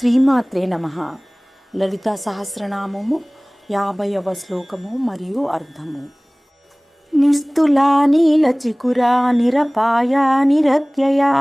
శ్రీమాత్రే నమ. లలిత సహస్రనామము యాభైవ శ్లోకము మరియు అర్థము. నిర్తులా నీలచికురా నిరపాయ నిరత్యయా.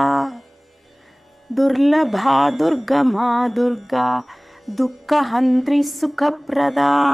దుర్లభా దుర్గమా దుర్గా దుఃఖహంత్రి సుఖప్రదా.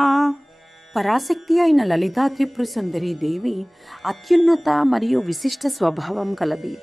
పరాశక్తి అయిన లలితా త్రిపుర సుందరి దేవి అత్యున్నత మరియు విశిష్ట స్వభావం కలది.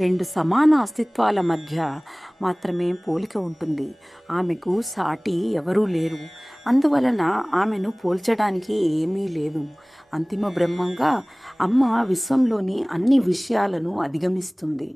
రెండు సమాన అస్తిత్వాల మధ్య మాత్రమే పోలిక ఉంటుంది. ఆమెకు సాటి ఎవరూ లేరు. అందువలన ఆమెను పోల్చడానికి ఏమీ లేదు. అంతిమ బ్రహ్మంగా అమ్మ విశ్వంలోని అన్ని విషయాలను అధిగమిస్తుంది.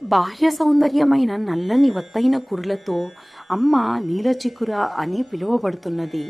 బాహ్య సౌందర్యమైన నల్లని వత్తైన కురులతో అమ్మ నీలచికుర అని పిలువబడుతున్నది.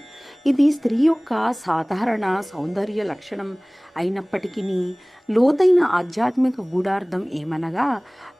ఇది స్త్రీ యొక్క సాధారణ సౌందర్య లక్షణం అయినప్పటికీ లోతైన ఆధ్యాత్మిక గూఢార్థం ఏమనగా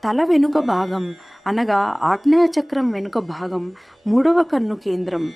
తల వెనుక భాగం అనగా ఆజ్ఞాచక్రం వెనుక భాగం మూడవ కన్ను కేంద్రం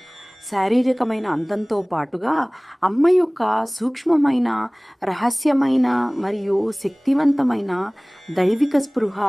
శారీరకమైన అందంతో పాటుగా అమ్మ యొక్క సూక్ష్మమైన రహస్యమైన మరియు శక్తివంతమైన దైవిక స్పృహ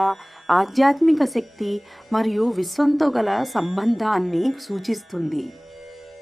ఆధ్యాత్మిక శక్తి మరియు విశ్వంతో గల సంబంధాన్ని సూచిస్తుంది.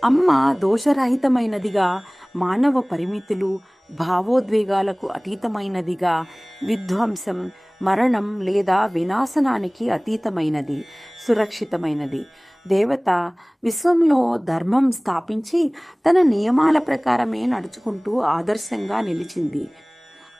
అమ్మ దోషరహితమైనదిగా మానవ పరిమితులు భావోద్వేగాలకు అతీతమైనదిగా విధ్వంసం మరణం లేదా వినాశనానికి అతీతమైనది సురక్షితమైనది. దేవత విశ్వంలో ధర్మం స్థాపించి తన నియమాల ప్రకారమే నడుచుకుంటూ ఆదర్శంగా నిలిచింది.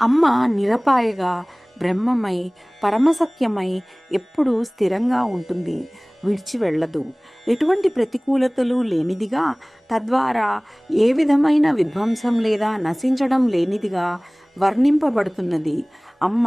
అమ్మ నిరపాయగా బ్రహ్మమై పరమసత్యమై ఎప్పుడూ స్థిరంగా ఉంటుంది. విడిచి వెళ్ళదు. ఎటువంటి ప్రతికూలతలు లేనిదిగా తద్వారా ఏ విధమైన విధ్వంసం లేదా నశించడం లేనిదిగా వర్ణింపబడుతున్నది. అమ్మ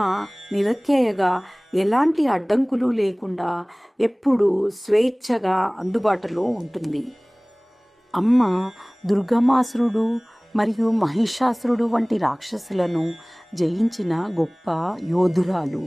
నిరక్కేయగా ఎలాంటి అడ్డంకులు లేకుండా ఎప్పుడూ స్వేచ్ఛగా అందుబాటులో ఉంటుంది. అమ్మ దుర్గమాసురుడు మరియు మహిషాసురుడు వంటి రాక్షసులను జయించిన గొప్ప యోధురాలు.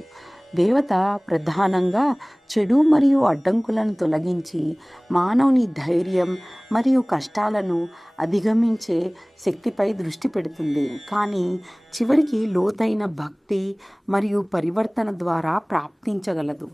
దేవత ప్రధానంగా చెడు మరియు అడ్డంకులను తొలగించి మానవుని ధైర్యం మరియు కష్టాలను అధిగమించే శక్తిపై దృష్టి పెడుతుంది. కానీ చివరికి లోతైన భక్తి మరియు పరివర్తన ద్వారా ప్రాప్తించగలదు.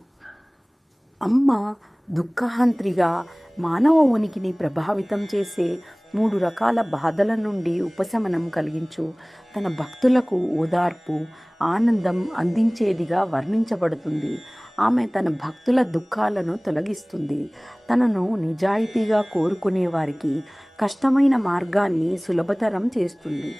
అమ్మ దుఃఖహంత్రిగా మానవ ఉనికిని ప్రభావితం చేసే మూడు రకాల బాధల నుండి ఉపశమనం కలిగించు. తన భక్తులకు ఓదార్పు ఆనందం అందించేదిగా వర్ణించబడుతుంది. ఆమె తన భక్తుల దుఃఖాలను తొలగిస్తుంది. తనను నిజాయితీగా కోరుకునే వారికి కష్టమైన మార్గాన్ని సులభతరం చేస్తుంది.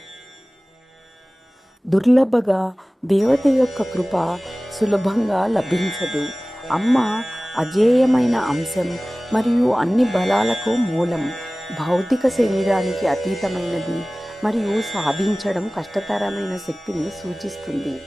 దుర్లభగా దేవత యొక్క కృప సులభంగా లభించదు. అమ్మ అజేయమైన అంశం మరియు అన్ని బలాలకు మూలం భౌతిక శరీరానికి అతీతమైనది మరియు సాధించడం కష్టతరమైన శక్తిని సూచిస్తుంది.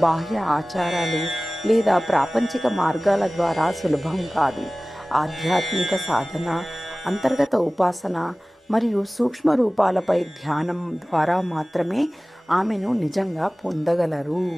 బాహ్య ఆచారాలు లేదా ప్రాపంచిక మార్గాల ద్వారా సులభం కాదు. ఆధ్యాత్మిక సాధన అంతర్గత ఉపాసన మరియు సూక్ష్మ రూపాలపై ధ్యానం ద్వారా మాత్రమే ఆమెను నిజంగా పొందగలరు.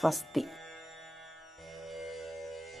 స్వస్తి.